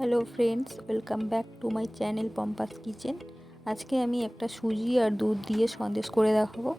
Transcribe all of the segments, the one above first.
Hello friends welcome back to my channel Pompa's kitchen আজকে আমি একটা সুজি আর দুধ দিয়ে সন্দেশ করে দেখাবো।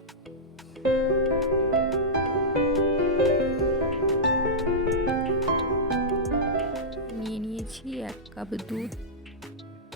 নিয়ে নিয়েছি এক কাপ দুধ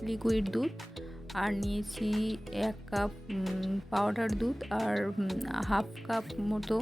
লিকুইড দুধ, আর নিয়েছি এক কাপ পাউডার দুধ, আর হাফ কাপ মতো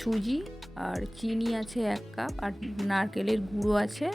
সুজি, আর চিনি আছে এক কাপ আর নারকেলের গুঁড়ো আছে।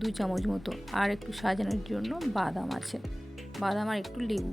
দু চামচ মতো, আর একটু সাজানোর জন্য বাদাম আছে। বাদাম আর একটু লেবু।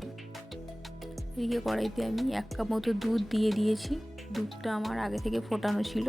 এদিকে কড়াইতে আমি এক কাপ মতো দুধ দিয়ে দিয়েছি। দুধটা আমার আগে থেকে ফোটানো ছিল।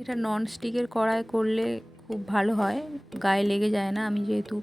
এটা নন স্টিকের কড়াই করলে খুব ভালো হয়। গায়ে লেগে যায় না। আমি যেহেতু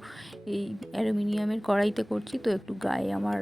এই অ্যালুমিনিয়ামের কড়াইতে করছি, তো একটু গায়ে আমার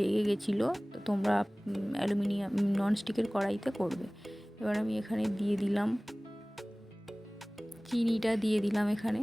লেগে গেছিল। তো তোমরা অ্যালুমিনিয়াম, ননস্টিকের কড়াইতে করবে। এবার আমি এখানে দিয়ে দিলাম চিনিটা দিয়ে দিলাম এখানে।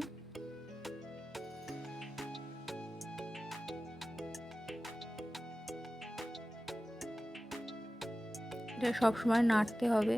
এটা সবসময় নাড়তে হবে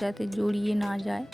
যাতে জড়িয়ে না যায়।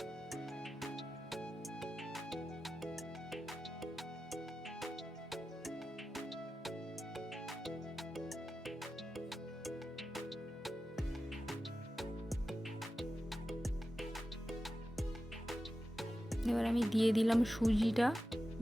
এবার আমি দিয়ে দিলাম সুজিটা,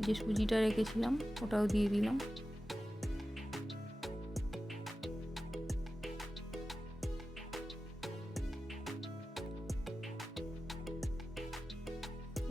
যে সুজিটা রেখেছিলাম ওটাও দিয়ে দিলাম।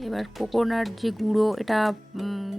এবার কোকোনাট যে গুঁড়ো এটা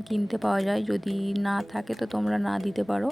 কিনতে পাওয়া যায়, যদি না থাকে তো তোমরা না দিতে পারো।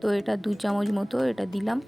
তো এটা দু চামচ মতো এটা দিলাম।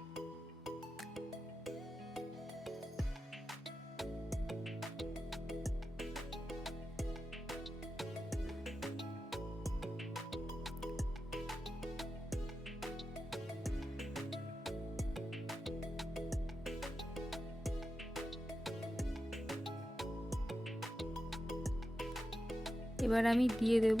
এবার আমি দিয়ে দেব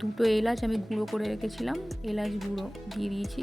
দুটো এলাচ আমি গুঁড়ো করে রেখেছিলাম, এলাচ গুঁড়ো দিয়ে দিয়েছি।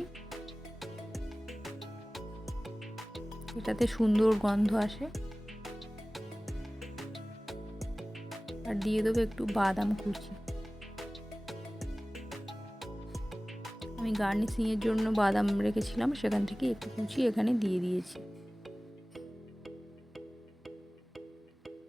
এটাতে সুন্দর গন্ধ আসে। আর দিয়ে দেবো একটু বাদাম কুচি। আমি গার্নিশিংয়ের জন্য বাদাম রেখেছিলাম, সেখান থেকে একটু কুচি এখানে দিয়ে দিয়েছি।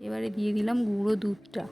এবারে দিয়ে দিলাম গুঁড়ো দুধটা।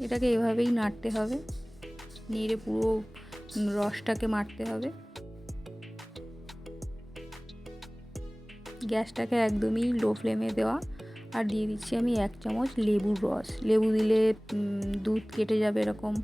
এটাকে এভাবেই নাড়তে হবে। নেড়ে পুরো রসটাকে মারতে হবে। গ্যাসটাকে একদমই লো ফ্লেমে দেওয়া। আর দিয়ে দিচ্ছি আমি এক চামচ লেবুর রস। লেবু দিলে দুধ কেটে যাবে এরকম।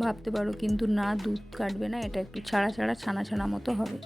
ভাবতে পারো, কিন্তু না, দুধ কাটবে না। এটা একটু ছাড়া ছাড়া, ছানা ছানা মতো হবে।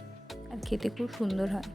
আর খেতে খুব সুন্দর হয়।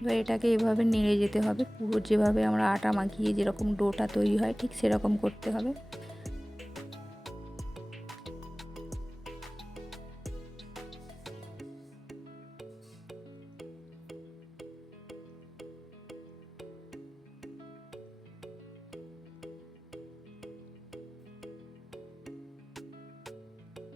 এবার এটাকে এভাবে নেড়ে যেতে হবে। পুরো যেভাবে আমরা আটা মাখিয়ে যেরকম ডোটা তৈরি হয়, ঠিক সেরকম করতে হবে।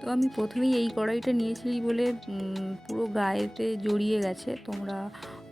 তো আমি প্রথমেই এই কড়াইটা নিয়েছি বলে পুরো গায়েতে জড়িয়ে গেছে। তোমরা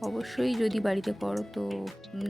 অবশ্যই যদি বাড়িতে করো তো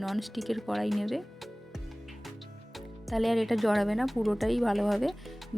ননস্টিকের কড়াই নেবে। তাহলে আর এটা জড়াবে না, পুরোটাই ভালোভাবে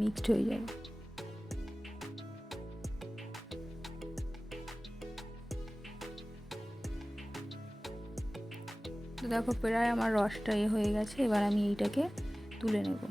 মিক্সড হয়ে যাবে। তো দেখো, প্রায় আমার রসটা এ হয়ে গেছে, এবার আমি এইটাকে তুলে নেব।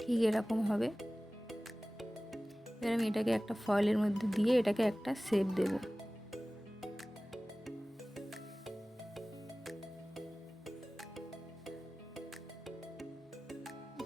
ঠিক এরকম হবে। এবার আমি এটাকে একটা ফয়েলের মধ্যে দিয়ে এটাকে একটা শেপ দেব।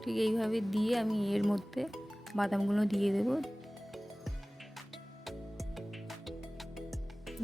ঠিক এইভাবে দিয়ে আমি এর মধ্যে বাদামগুলো দিয়ে দেব।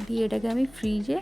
দিয়ে এটাকে আমি ফ্রিজে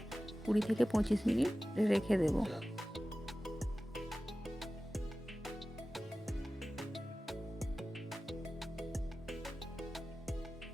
কুড়ি থেকে পঁচিশ মিনিট রেখে দেবো।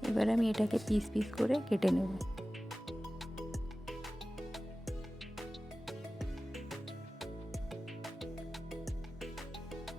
এবার আমি এটাকে পিস পিস করে কেটে নেব।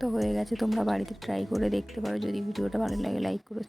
তো হয়ে গেছে, তোমরা বাড়িতে ট্রাই করে দেখতে পারো। যদি ভিডিওটা ভালো লাগে লাইক করো।